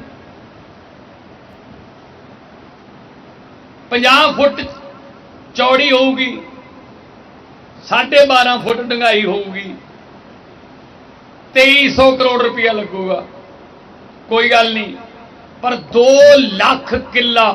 50 ਫੁੱਟ ਚੌੜੀ ਹੋਊਗੀ 12.5 ਫੁੱਟ ਡੰਗਾਈ ਹੋਊਗੀ 2300 ਕਰੋੜ ਰੁਪਇਆ ਲੱਗੂਗਾ। ਕੋਈ ਗੱਲ ਨਹੀਂ, ਪਰ 2 ਲੱਖ ਕਿੱਲਾ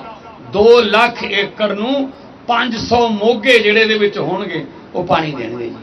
2 ਲੱਖ ਏਕੜ ਨੂੰ 500 ਮੋਗੇ ਜਿਹੜੇ ਦੇ ਵਿੱਚ ਹੋਣਗੇ, ਉਹ ਪਾਣੀ ਦੇਣਗੇ ਜੀ।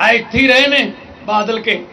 ਆ ਇੱਥੇ ਰਹੇ ਨੇ ਬਾਦਲ ਕੇ।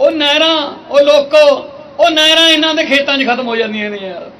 ਉਹ ਨਹਿਰਾਂ, ਉਹ ਲੋਕੋ, ਉਹ ਨਹਿਰਾਂ ਇਹਨਾਂ ਦੇ ਖੇਤਾਂ 'ਚ ਖਤਮ ਹੋ ਜਾਂਦੀਆਂ ਨੇ ਯਾਰ।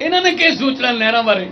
ਇਹਨਾਂ ਨੇ ਕੀ ਸੋਚਣਾ ਨਹਿਰਾਂ ਬਾਰੇ?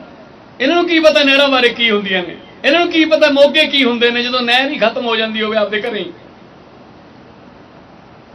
ਇਹਨਾਂ ਨੂੰ ਕੀ ਪਤਾ ਨਹਿਰਾਂ ਬਾਰੇ ਕੀ ਹੁੰਦੀਆਂ ਨੇ? ਇਹਨਾਂ ਨੂੰ ਕੀ ਪਤਾ ਮੋਗੇ ਕੀ ਹੁੰਦੇ ਨੇ ਜਦੋਂ ਨਹਿਰ ਹੀ ਖਤਮ ਹੋ ਜਾਂਦੀ ਹੋਵੇ ਆਪਦੇ ਘਰੇ?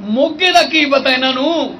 ਮੋਗੇ ਦਾ ਕੀ ਪਤਾ ਇਹਨਾਂ ਨੂੰ?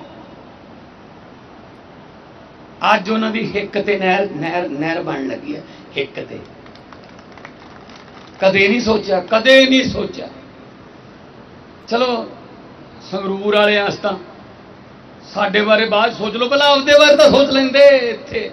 ਅੱਜ ਉਹਨਾਂ ਦੀ ਹਿੱਕ ਤੇ ਨਹਿਰ ਨਹਿਰ ਨਹਿਰ ਬਣ ਲੱਗੀ ਹੈ, ਹਿੱਕ ਤੇ। ਕਦੇ ਨਹੀਂ ਸੋਚਿਆ, ਕਦੇ ਨਹੀਂ ਸੋਚਿਆ। ਚਲੋ, ਸੰਗਰੂਰ ਵਾਲੇ ਆਸ ਤਾਂ ਸਾਡੇ ਬਾਰੇ ਬਾਅਦ ਸੋਚ ਲਓ ਪਹਿਲਾਂ ਆਪਦੇ ਬਾਰੇ ਤਾਂ ਸੋਚ ਲੈਂਦੇ ਇੱਥੇ।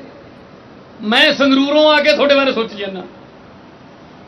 ਮੈਂ ਸੰਗਰੂਰੋਂ ਆ ਕੇ ਤੁਹਾਡੇ ਬਾਰੇ ਸੋਚ ਜਾਂਦਾ।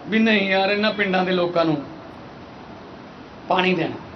ਵੀ ਨਹੀਂ ਯਾਰ, ਇਹਨਾਂ ਪਿੰਡਾਂ ਦੇ ਲੋਕਾਂ ਨੂੰ ਪਾਣੀ ਦੇਣਾ।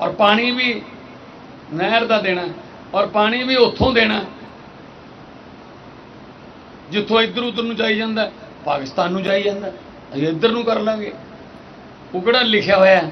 ਔਰ ਪਾਣੀ ਵੀ ਨਹਿਰ ਦਾ ਦੇਣਾ, ਔਰ ਪਾਣੀ ਵੀ ਉੱਥੋਂ ਦੇਣਾ। ਜਿੱਥੋਂ ਇੱਧਰ ਉੱਧਰ ਨੂੰ ਜਾਈ ਜਾਂਦਾ, ਪਾਕਿਸਤਾਨ ਨੂੰ ਜਾਈ ਜਾਂਦਾ, ਅਸੀਂ ਇੱਧਰ ਨੂੰ ਕਰ ਲਾਂਗੇ। ਉਹ ਕਿਹੜਾ ਲਿਖਿਆ ਹੋਇਆ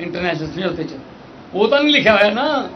ਇੰਟਰਨੈਸ਼ਨਲ ਸਮਝੌਤੇ 'ਚ? ਉਹ ਤਾਂ ਨਹੀਂ ਲਿਖਿਆ ਹੋਇਆ ਨਾ।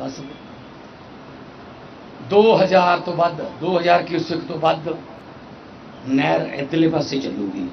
ਬਸ। 2000 ਤੋਂ ਵੱਧ 2000 ਕਿਊਸਿਕ ਤੋਂ ਵੱਧ ਨਹਿਰ ਇੱਧਰਲੇ ਪਾਸੇ ਚੱਲੂਗੀ।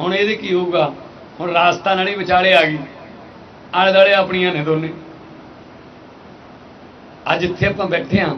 ਹੁਣ ਇਹਦੇ ਕੀ ਹੋਊਗਾ? ਹੁਣ ਰਾਜਸਥਾਨ ਵਾਲੀ ਵਿਚਾਲੇ ਆ ਗਈ। ਆਲੇ ਦੁਆਲੇ ਆਪਣੀਆਂ ਨੇ ਦੋਨੇ। ਅੱਜ ਇੱਥੇ ਆਪਾਂ ਬੈਠੇ ਹਾਂ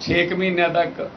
6 ਮਹੀਨਿਆਂ ਤੱਕ,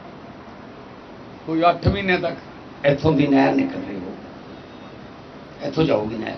ਕੋਈ 8 ਮਹੀਨਿਆਂ ਤੱਕ। ਇੱਥੋਂ ਦੀ ਨਹਿਰ ਨਿਕਲ ਰਹੀ ਹੋ ਇੱਥੋਂ ਜਾਊਗੀ ਨਹਿਰ।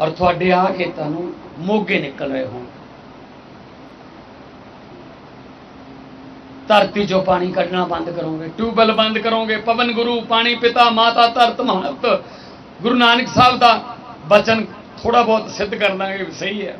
ਔਰ ਤੁਹਾਡੇ ਆ ਖੇਤਾਂ ਨੂੰ ਮੋਗੇ ਨਿਕਲ ਰਹੇ ਹੋਣ। ਧਰਤੀ ਚੋਂ ਪਾਣੀ ਕੱਢਣਾ ਬੰਦ ਕਰੋਗੇ। ਟਿਊਬਵੈਲ ਬੰਦ ਕਰੋਗੇ। ਪਵਨ ਗੁਰੂ, ਪਾਣੀ ਪਿਤਾ, ਮਾਤਾ, ਧਰਤ, ਮਹਤ। ਗੁਰੂ ਨਾਨਕ ਸਾਹਿਬ ਦਾ ਬਚਨ ਥੋੜਾ ਬਹੁਤ ਸਿੱਧ ਕਰ ਦਾਂਗੇ ਸਹੀ ਹੈ।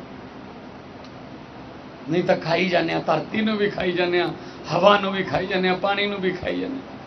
ਨਹੀਂ ਤਾਂ ਖਾਈ ਜਾਂਦੇ ਆ ਧਰਤੀ ਨੂੰ ਵੀ ਖਾਈ ਜਾਂਦੇ ਆ ਹਵਾ ਨੂੰ ਵੀ ਖਾਈ ਜਾਂਦੇ ਆ ਪਾਣੀ ਨੂੰ ਵੀ ਖਾਈ ਜਾਂਦੇ ਹਾਂ।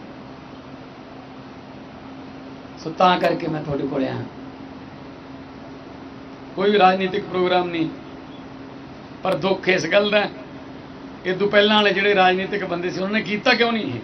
ਸੋ ਤਾਂ ਕਰਕੇ ਮੈਂ ਤੁਹਾਡੇ ਕੋਲ ਆਇਆ। ਕੋਈ ਵੀ ਰਾਜਨੀਤਿਕ ਪ੍ਰੋਗਰਾਮ ਨਹੀਂ, ਪਰ ਦੁੱਖ ਇਸ ਗੱਲ ਦਾ ਇਹ ਤੋਂ ਪਹਿਲਾਂ ਵਾਲੇ ਜਿਹੜੇ ਰਾਜਨੀਤਿਕ ਬੰਦੇ ਸੀ, ਉਹਨਾਂ ਨੇ ਕੀਤਾ ਕਿਉਂ ਨਹੀਂ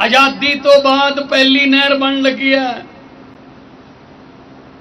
ਆਜ਼ਾਦੀ ਤੋਂ ਬਾਅਦ ਪਹਿਲੀ ਨਹਿਰ ਬਣ ਲੱਗੀ ਹੈ।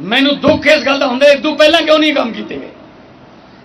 ਮੈਨੂੰ ਦੁੱਖ ਇਸ ਗੱਲ ਦਾ ਹੁੰਦਾ ਇਸ ਤੋਂ ਪਹਿਲਾਂ ਕਿਉਂ ਨਹੀਂ ਕੰਮ ਕੀਤੇ? ਗਏ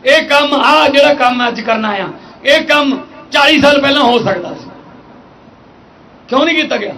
ਇਹ ਕੰਮ ਆ ਜਿਹੜਾ ਕੰਮ ਅੱਜ ਕਰਨਾ ਆ। ਇਹ ਕੰਮ 40 ਸਾਲ ਪਹਿਲਾਂ ਹੋ ਸਕਦਾ ਸੀ। ਕਿਉਂ ਨਹੀਂ ਕੀਤਾ ਗਿਆ?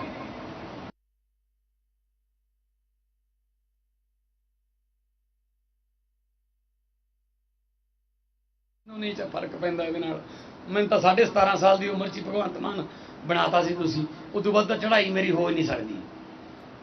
ਨਹੀਂ ਚ ਫ਼ਰਕ ਪੈਂਦਾ ਇਹਦੇ ਨਾਲ। ਮੈਨੂੰ ਤਾਂ 17.5 ਸਾਲ ਦੀ ਉਮਰ 'ਚ ਭਗਵੰਤ ਮਾਨ ਬਣਾਤਾ ਸੀ ਤੁਸੀਂ। ਉਸ ਤੋਂ ਬਾਅਦ ਤਾਂ ਚੜ੍ਹਾਈ ਮੇਰੀ ਹੋ ਹੀ ਨਹੀਂ ਸਕਦੀ।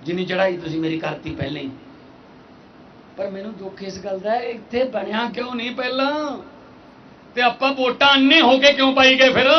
ਜਿੰਨੀ ਚੜਾਈ ਤੁਸੀਂ ਮੇਰੀ ਕਰਤੀ ਪਹਿਲਾਂ ਹੀ। ਪਰ ਮੈਨੂੰ ਦੁੱਖ ਇਸ ਗੱਲ ਦਾ ਇੱਥੇ ਬਣਿਆ ਕਿਉਂ ਨਹੀਂ ਪਹਿਲਾਂ? ਤੇ ਆਪਾਂ ਵੋਟਾਂ ਅੰਨੇ ਹੋ ਕੇ ਕਿਉਂ ਪਾਈ ਗਏ ਫਿਰ?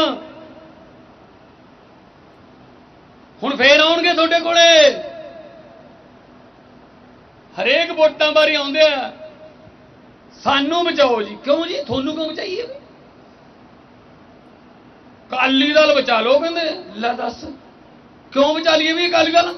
ਹੁਣ ਫੇਰ ਆਉਣਗੇ ਤੁਹਾਡੇ ਕੋਲੇ? ਹਰੇਕ ਵੋਟਾਂ ਬਾਰੇ ਆਉਂਦੇ ਆ। ਸਾਨੂੰ ਬਚਾਓ ਜੀ। ਕਿਉਂ ਜੀ? ਤੁਹਾਨੂੰ ਕਿਉਂ ਬਚਾਈਏ ਕਾਲੀ ਦਲ ਬਚਾ ਲਓ ਕਹਿੰਦੇ। ਲੈ ਦੱਸ। ਕਿਉਂ ਬਚਾ ਲਈਏ ਵੀ ਅਕਾਲੀ ਦਲ?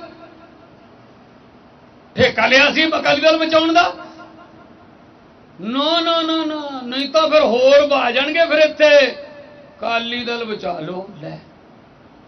ਠੇਕਾ ਲਿਆ ਸੀ ਅਕਾਲੀ ਦਲ ਬਚਾਉਣ ਦਾ? ਨੋ ਨੋ ਨੋ ਨੋ ਨਹੀਂ ਤਾਂ ਫਿਰ ਹੋਰ ਆ ਜਾਣਗੇ ਫਿਰ ਇੱਥੇ। ਅਕਾਲੀ ਦਲ ਬਚਾ ਲੋ ਲੈ।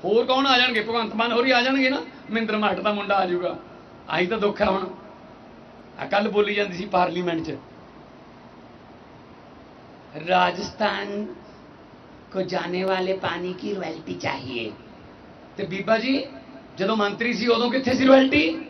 ਹੋਰ ਕੌਣ ਆ ਜਾਣਗੇ? ਭਗਵੰਤ ਮਾਨ ਹੋਰੀ ਆ ਜਾਣਗੇ ਨਾ? ਮਹਿੰਦਰ ਮਾਟ ਦਾ ਮੁੰਡਾ ਆ ਜਾਊਗਾ। ਆਹੀ ਤਾਂ ਦੁੱਖ ਹੈ ਹੁਣ। ਆ ਕੱਲ ਬੋਲੀ ਜਾਂਦੀ ਸੀ ਪਾਰਲੀਮੈਂਟ 'ਚ। ਰਾਜਸਥਾਨ ਕੋ ਜਾਣੇ ਵਾਲੇ ਪਾਣੀ की रॉयल्टी ਚਾਹੀਏ? ਤੇ ਬੀਬਾ ਜੀ, ਜਦੋਂ ਮੰਤਰੀ ਸੀ ਉਦੋਂ ਕਿੱਥੇ ਸੀ रॉयल्टी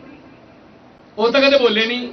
ਉਹ ਤਾਂ ਕਦੇ ਬੋਲੇ ਨਹੀਂ।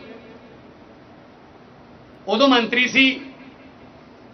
ਉਦੋਂ ਮੰਤਰੀ ਸੀ।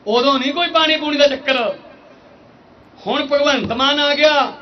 ਉਦੋਂ ਨਹੀਂ ਕੋਈ ਪਾਣੀ ਪੂਣੀ ਦਾ ਚੱਕਰ। ਹੁਣ ਭਗਵੰਤ ਮਾਨ ਆ ਗਿਆ।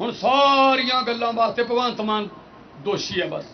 ਹੁਣ ਸਾਰੀਆਂ ਗੱਲਾਂ ਵਾਸਤੇ ਭਗਵੰਤ ਮਾਨ ਦੋਸ਼ੀ ਹੈ ਬਸ।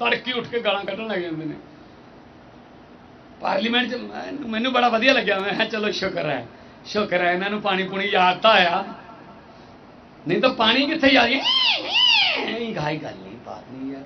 ਤੜਕੀ ਉੱਠ ਕੇ ਗਾਲਾਂ ਕੱਢਣ ਲੱਗ ਜਾਂਦੇ ਨੇ। ਪਾਰਲੀਮੈਂਟ ਚ ਮੈਨੂੰ- ਬੜਾ ਵਧੀਆ ਲੱਗਿਆ। ਮੈਂ ਕਿਹਾ ਚਲੋ ਸ਼ੁਕਰ ਹੈ। ਸ਼ੁਕਰ ਹੈ ਇਹਨਾਂ ਨੂੰ ਪਾਣੀ ਪੂਣੀ ਯਾਦ ਤਾਂ ਆਇਆ। ਨਹੀਂ ਤਾਂ ਪਾਣੀ ਕਿੱਥੇ ਯਾਦ ਨਹੀਂ ਗਾਈ ਗੱਲ ਨਹੀਂ ਬਾਤ ਨਹੀਂ ਯਾਰ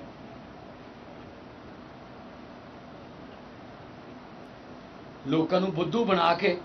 ਲੋਕਾਂ ਨੂੰ ਬੁੱਧੂ ਬਣਾ ਕੇ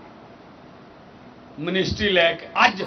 ਮਿਨਿਸਟਰੀ ਲੈ ਕੇ ਅੱਜ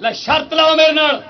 ਲੈ ਸ਼ਰਤ ਲਾਓ ਮੇਰੇ ਨਾਲ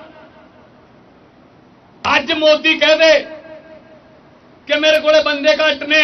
ਅੱਜ ਮੋਦੀ ਕਹਿ ਦੇ ਕਿ ਮੇਰੇ ਕੋਲੇ ਬੰਦੇ ਘੱਟ ਨੇ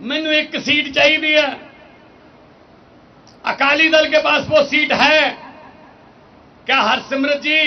ਮੈਨੂੰ ਇੱਕ सीट चाहिए है अकाली दल के पास वो सीट है क्या हरसिमरत जी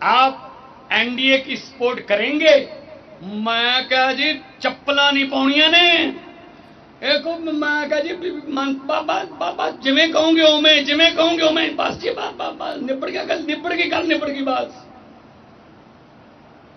आप एनडीए की सपोर्ट करेंगे मैं कहा जी ਚੱਪਲਾਂ ਨਹੀਂ ਪਾਉਣੀਆਂ ਨੇ ਇਹ ਕੋ ਮੈਂ ਕਹਾ ਜੀ ਵੀ ਮਨ ਬਾਬਾ ਬਾਬਾ ਜਿਵੇਂ ਕਹੋਗੇ ਉਵੇਂ ਜਿਵੇਂ ਕਹੋਗੇ ਉਵੇਂ ਬਸ ਜੀ ਬਾਬਾ ਬਸ ਨਿਬੜ ਗਿਆ ਗੱਲ ਨਿਬੜ ਗਈ ਗੱਲ ਨਿਬੜ ਗਈ ਬਸ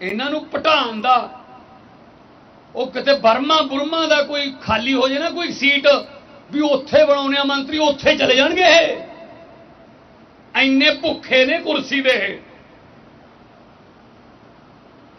ਇਹਨਾਂ ਨੂੰ ਪਟਾਉਣ ਦਾ ਉਹ ਕਿਤੇ ਬਰਮਾ ਬੁਰਮਾ ਦਾ ਕੋਈ ਖਾਲੀ ਹੋ ਜੇ ਨਾ ਕੋਈ ਸੀਟ ਵੀ ਉੱਥੇ ਬਣਾਉਣੇ ਆ ਮੰਤਰੀ ਉੱਥੇ ਚਲੇ ਜਾਣਗੇ ਇਹ ਐਨੇ ਭੁੱਖੇ ਨੇ ਕੁਰਸੀ ਦੇ ਇਹ।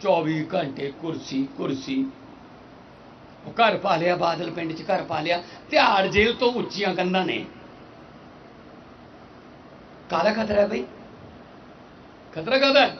24 ਘੰਟੇ ਕੁਰਸੀ ਕੁਰਸੀ। ਉਹ ਘਰ ਪਾ ਲਿਆ, ਬਾਦਲ ਪਿੰਡ 'ਚ ਘਰ ਪਾ ਲਿਆ। ਤਿਹਾੜ ਜੇਲ੍ਹ ਤੋਂ ਉੱਚੀਆਂ ਕੰਧਾਂ ਨੇ। ਕਾਹਦਾ ਖਤਰਾ ਹੈ ਬਈ? ਖਤਰਾ ਕਾਹਦਾ ਹੈ?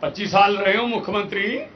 25 ਸਾਲ ਰਹੇ ਹੋ ਮੁੱਖ ਮੰਤਰੀ।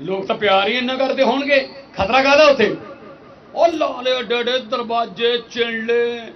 ਲੋਕ ਤਾਂ ਪਿਆਰ ਹੀ ਇੰਨਾ ਕਰਦੇ ਹੋਣਗੇ। ਖਤਰਾ ਕਾਹਦਾ ਉੱਥੇ? ਉਹ ਲਾਲੇ ਡੇਡੇ ਦਰਵਾਜ਼ੇ ਚਿੰਲੇ।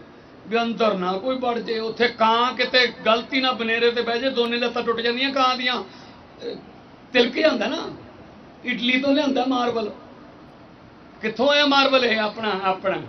ਵੀ ਅੰਦਰ ਨਾ ਕੋਈ ਵੜ ਜੇ। ਉੱਥੇ ਕਾਂ ਕਿਤੇ ਗਲਤੀ ਨਾ ਬਨੇਰੇ ਤੇ ਬਹਿ ਜੇ, ਦੋਨੇ ਲੱਤਾਂ ਟੁੱਟ ਜਾਂਦੀਆਂ ਕਾਂ ਦੀਆਂ। ਤਿਲਕ ਜਾਂਦਾ ਨਾ, ਇਟਲੀ ਤੋਂ ਲਿਆਂਦਾ ਮਾਰਬਲ। ਕਿੱਥੋਂ ਆਇਆ ਮਾਰਬਲ ਇਹ ਆਪਣਾ ਆਪਣਾ?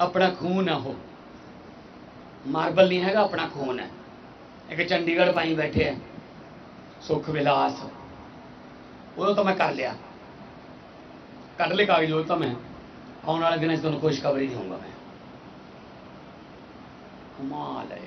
ਆਪਣਾ ਖੂਨ ਆ ਉਹ। ਮਾਰਬਲ ਨਹੀਂ ਹੈਗਾ, ਆਪਣਾ ਖੂਨ ਹੈ। ਇੱਕ ਚੰਡੀਗੜ੍ਹ ਪਾਈ ਬੈਠੇ ਆ। ਸੁਖ ਵਿਲਾਸ। ਉਹ ਤਾਂ ਮੈਂ ਕਰ ਲਿਆ। ਕੱਢ ਲੈ ਕਾਗਜ਼ ਉਹ ਤਾਂ ਮੈਂ। ਆਉਣ ਵਾਲੇ ਦਿਨਾਂ 'ਚ ਤੁਹਾਨੂੰ ਖੁਸ਼ਖਬਰੀ ਦੇਵਾਂਗਾ ਮੈਂ। ਕਮਾਲ ਹੈ।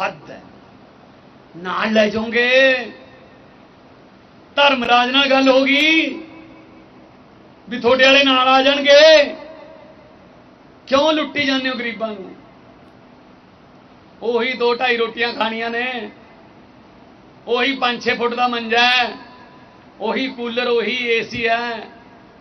ਹੱਦ ਹੈ। ਨਾਲ ਲੈ ਜਾਓਗੇ। ਧਰਮਰਾਜ ਨਾਲ ਗੱਲ ਹੋ ਗਈ ਵੀ ਤੁਹਾਡੇ ਵਾਲੇ ਨਾਲ ਆ ਜਾਣਗੇ। ਕਿਉਂ ਲੁੱਟੀ ਜਾਂਦੇ ਹੋ ਗਰੀਬਾਂ ਨੂੰ? ਉਹੀ ਦੋ ਢਾਈ ਰੋਟੀਆਂ ਖਾਣੀਆਂ ਨੇ। ਉਹੀ 5-6 ਫੁੱਟ ਦਾ ਮੰਜਾ ਹੈ। ਉਹੀ ਕੂਲਰ, ਉਹੀ ਏਸੀ ਹੈ।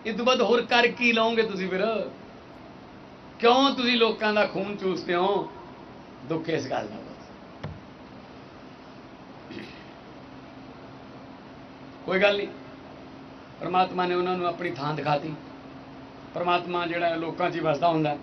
ਇਹ ਤੋਂ ਬਾਅਦ ਹੋਰ ਕਰ ਕੀ ਲਓਗੇ ਤੁਸੀਂ ਫਿਰ? ਕਿਉਂ ਤੁਸੀਂ ਲੋਕਾਂ ਦਾ ਖੂਨ ਚੂਸਦੇ ਹੋ? ਦੁੱਖ ਇਸ ਗੱਲ ਦਾ ਬਸ ਕੋਈ ਗੱਲ ਨਹੀਂ। ਪਰਮਾਤਮਾ ਨੇ ਉਹਨਾਂ ਨੂੰ ਆਪਣੀ ਥਾਂ ਦਿਖਾਤੀ। ਪਰਮਾਤਮਾ ਜਿਹੜਾ ਲੋਕਾਂ 'ਚ ਹੀ ਵਸਦਾ ਹੁੰਦਾ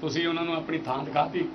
ਤੁਸੀਂ ਉਹਨਾਂ ਨੂੰ ਆਪਣੀ ਥਾਂ ਦਿਖਾਤੀ।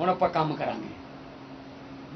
ਹੁਣ ਆਪਾਂ ਕੰਮ ਕਰਾਂਗੇ।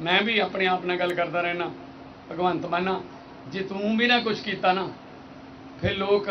ਮੈਂ ਵੀ ਆਪਣੇ ਆਪ ਨਾਲ ਗੱਲ ਕਰਦਾ ਰਹਿਣਾ ਭਗਵੰਤ ਮਾਨਾ ਜੇ ਤੂੰ ਵੀ ਨਾ ਕੁਝ ਕੀਤਾ ਨਾ, ਫਿਰ ਲੋਕ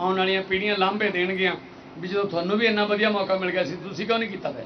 ਆਉਣ ਵਾਲੀਆਂ ਪੀੜ੍ਹੀਆਂ ਲਾਂਭੇ ਦੇਣਗੀਆਂ ਵੀ ਜਦੋਂ ਤੁਹਾਨੂੰ ਵੀ ਇੰਨਾ ਵਧੀਆ ਮੌਕਾ ਮਿਲ ਗਿਆ ਸੀ, ਤੁਸੀਂ ਕਿਉਂ ਨਹੀਂ ਕੀਤਾ ਫਿਰ?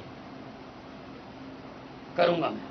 ਕਰੂੰਗਾ ਮੈਂ।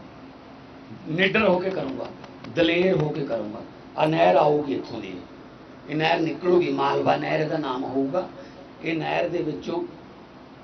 ਨਿਡਰ ਹੋ ਕੇ ਕਰੂੰਗਾ। ਦਲੇਰ ਹੋ ਕੇ ਕਰੂੰਗਾ। ਆ ਨਹਿਰ ਆਊਗੀ ਇੱਥੋਂ ਦੀ। ਇਹ ਨਹਿਰ ਨਿਕਲੂਗੀ, ਮਾਲਵਾ ਨਹਿਰ ਇਹਦਾ ਨਾਮ ਹੋਊਗਾ। ਇਹ ਨਹਿਰ ਦੇ ਵਿੱਚੋਂ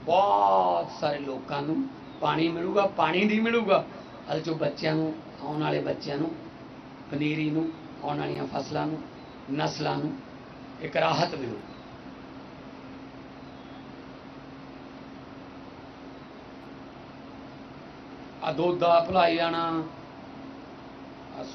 ਬਹੁਤ ਸਾਰੇ ਲੋਕਾਂ ਨੂੰ ਪਾਣੀ ਮਿਲੂਗਾ, ਪਾਣੀ ਨਹੀਂ ਮਿਲੂਗਾ। ਹਲ ਚੋਂ ਬੱਚਿਆਂ ਨੂੰ, ਆਉਣ ਵਾਲੇ ਬੱਚਿਆਂ ਨੂੰ, ਪਨੀਰੀ ਨੂੰ, ਆਉਣ ਵਾਲੀਆਂ ਫਸਲਾਂ ਨੂੰ, ਨਸਲਾਂ ਨੂੰ ਇੱਕ ਰਾਹਤ ਮਿਲੂ। ਆ ਦੁੱਧ ਦਾ ਭਲਾਈ ਜਾਣਾ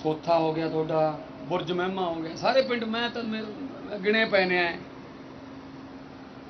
ਸੋਥਾ ਹੋ ਗਿਆ ਤੁਹਾਡਾ। ਬੁਰਜ ਮਹਿਮਾ ਹੋ ਗਿਆ ਸਾਰੇ ਪਿੰਡ ਮੈਂ ਤਾਂ ਮੇਰੇ ਗਿਣੇ ਪਏ ਨੇ ਐ।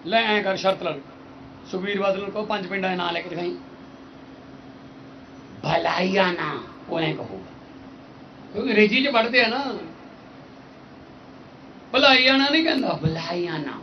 ਲੈ ਐ ਕਰ ਸ਼ਰਤ ਲੜ ਸੁਖਬੀਰ ਬਾਦਲ ਨੂੰ ਕਹੋ ਪੰਜ ਪਿੰਡਾਂ ਦੇ ਨਾਂ ਲੈ ਕੇ ਦਿਖਾਈ। ਭਲਾਈਆ ਨਾ ਉਹ ਐ ਕਹੋ। ਕਿਉਂਕਿ ਅੰਗਰੇਜ਼ੀ ਚ ਪੜ੍ਹਦੇ ਆ ਨਾ। ਭਲਾਈਆ ਨਾ ਨਹੀਂ ਕਹਿੰਦਾ। ਭਲਾਈਆ ਨਾ।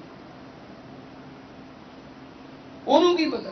ਉਹਨੂੰ ਕੀ ਪਤਾ?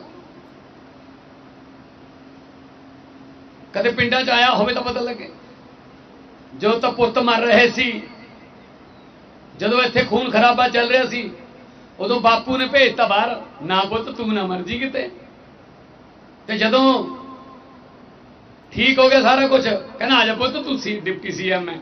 ਕਦੇ ਪਿੰਡਾਂ 'ਚ ਆਇਆ ਹੋਵੇ ਤਾਂ ਪਤਾ ਲੱਗੇ। ਜੋ ਤਾਂ ਪੁੱਤ ਮਰ ਰਹੇ ਸੀ, ਜਦੋਂ ਇੱਥੇ ਖੂਨ ਖਰਾਬਾ ਚੱਲ ਰਿਹਾ ਸੀ, ਉਦੋਂ ਬਾਪੂ ਨੇ ਭੇਜਤਾ ਬਾਹਰ, ਨਾ ਪੁੱਤ, ਤੂੰ ਨਾ ਮਰ ਜੀ ਕਿਤੇ। ਤੇ ਜਦੋਂ ਠੀਕ ਹੋ ਗਿਆ ਸਾਰਾ ਕੁਝ ਕਹਿੰਦਾ, ਆ ਜਾ ਪੁੱਤ, ਤੂੰ ਸੀ, ਡਿਪਟੀ ਸੀਐਮ ਹੈ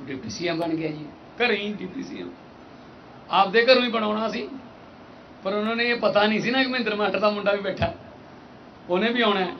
ਡਿਪਟੀ ਸੀਐਮ ਬਣ ਗਿਆ ਜੀ, ਘਰੇ ਹੀ ਡਿਪਟੀ ਸੀਐਮ ਆਪਦੇ ਘਰੋਂ ਹੀ ਬਣਾਉਣਾ ਸੀ। ਪਰ ਉਹਨਾਂ ਨੇ ਇਹ ਪਤਾ ਨਹੀਂ ਸੀ ਨਾ ਕਿ ਮਹਿੰਦਰ ਮਾਟਰ ਦਾ ਮੁੰਡਾ ਵੀ ਬੈਠਾ। ਉਹਨੇ ਵੀ ਆਉਣਾ ਹੈ।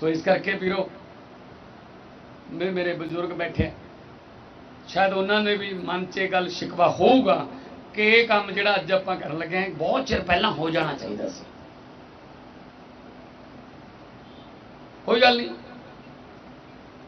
ਸੋ ਇਸ ਕਰਕੇ ਵੀਰੋ ਮੇਰੇ ਮੇਰੇ ਬਜ਼ੁਰਗ ਬੈਠੇ ਸ਼ਾਇਦ ਉਹਨਾਂ ਨੇ ਵੀ ਮਨ 'ਚ ਇਹ ਗੱਲ ਸ਼ਿਕਵਾ ਹੋਊਗਾ ਕਿ ਇਹ ਕੰਮ ਜਿਹੜਾ ਅੱਜ ਆਪਾਂ ਕਰਨ ਲੱਗੇ ਹਾਂ ਬਹੁਤ ਚਿਰ ਪਹਿਲਾਂ ਹੋ ਜਾਣਾ ਚਾਹੀਦਾ ਸੀ। ਕੋਈ ਗੱਲ ਨਹੀਂ।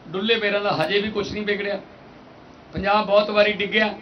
ਡੁੱਲੇ ਮੇਰਾ ਦਾ ਹਜੇ ਵੀ ਕੁਝ ਨਹੀਂ ਵਿਗੜਿਆ। ਪੰਜਾਬ ਬਹੁਤ ਵਾਰੀ ਡਿੱਗਿਆ,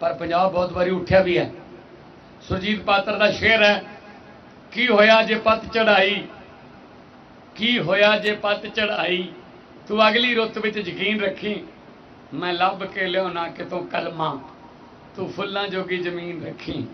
ਪਰ ਪੰਜਾਬ ਬਹੁਤ ਵਾਰੀ ਉੱਠਿਆ ਵੀ ਹੈ। ਸੁਰਜੀਤ ਪਾਤਰ ਦਾ ਸ਼ੇਰ ਹੈ, ਕੀ ਹੋਇਆ ਜੇ ਪਤ ਚੜਾਈ ਕੀ ਹੋਇਆ ਜੇ ਪੱਤ ਚੜਾਈ ਤੂੰ ਅਗਲੀ ਰੁੱਤ ਵਿੱਚ ਯਕੀਨ ਰੱਖੀ, ਮੈਂ ਲੱਭ ਕੇ ਲਿਆਉਣਾ ਕਿਤੋਂ ਕਲਮਾ। ਤੂੰ ਫੁੱਲਾਂ ਜੋਗੀ ਜ਼ਮੀਨ ਰੱਖੀ,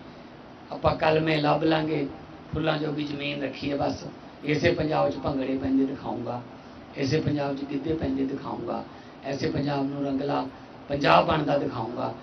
ਆਪਾਂ ਕਲਮੇ ਲੱਭ ਲਾਂਗੇ। ਫੁੱਲਾਂ ਜੋਗੀ ਜ਼ਮੀਨ ਰੱਖੀਏ ਬਸ। ਇਸੇ ਪੰਜਾਬ 'ਚ ਭੰਗੜੇ ਪੈਂਦੇ ਦਿਖਾਉਂਗਾ ਇਸੇ ਪੰਜਾਬ 'ਚ ਗਿੱਧੇ ਪੈਂਦੇ ਦਿਖਾਉਂਗਾ ਐਸੇ ਪੰਜਾਬ ਨੂੰ ਰੰਗਲਾ ਪੰਜਾਬ ਬਣਦਾ ਦਿਖਾਉਂਗਾ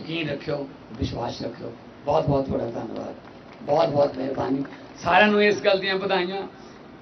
ਯਕੀਨ ਰੱਖਿਓ, ਵਿਸ਼ਵਾਸ ਰੱਖਿਓ। ਬਹੁਤ ਬਹੁਤ ਤੁਹਾਡਾ ਧੰਨਵਾਦ। ਬਹੁਤ ਬਹੁਤ ਮਿਹਰਬਾਨੀ। ਸਾਰਿਆਂ ਨੂੰ ਇਸ ਗੱਲ ਦੀਆਂ ਵਧਾਈਆਂ।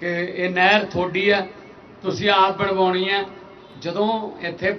ਕਿ ਇਹ ਨਹਿਰ ਤੁਹਾਡੀ ਹੈ ਤੁਸੀਂ ਆਪ ਬਣਵਾਉਣੀ ਹੈ ਜਦੋਂ ਇੱਥੇ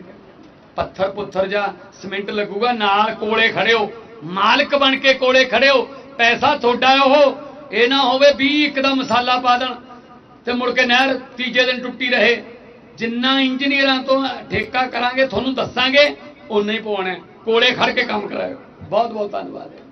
ਪੱਥਰ ਪੁੱਥਰ ਜਾਂ ਸਿਮੈਂਟ ਲੱਗੂਗਾ, ਨਾਲ ਕੋਲੇ ਖੜਿਓ ਮਾਲਕ ਬਣ ਕੇ ਕੋਲੇ ਖੜਿਓ ਪੈਸਾ ਤੁਹਾਡਾ ਉਹ, ਇਹ ਨਾ ਹੋਵੇ ਵੀ ਇੱਕ ਦਾ ਮਸਾਲਾ ਪਾ ਦੇਣ ਤੇ ਮੁੜ ਕੇ ਨਹਿਰ ਤੀਜੇ ਦਿਨ ਟੁੱਟੀ ਰਹੇ। ਜਿੰਨਾ ਇੰਜੀਨੀਅਰਾਂ ਤੋਂ ਠੇਕਾ ਕਰਾਂਗੇ, ਤੁਹਾਨੂੰ ਦੱਸਾਂਗੇ ਉਨਾ ਹੀ ਪਵਾਉਣਾ ਕੋਲੇ ਖੜ ਕੇ ਕੰਮ ਕਰਾਇਓ। ਬਹੁਤ ਬਹੁਤ ਧੰਨਵਾਦ। ਹੈ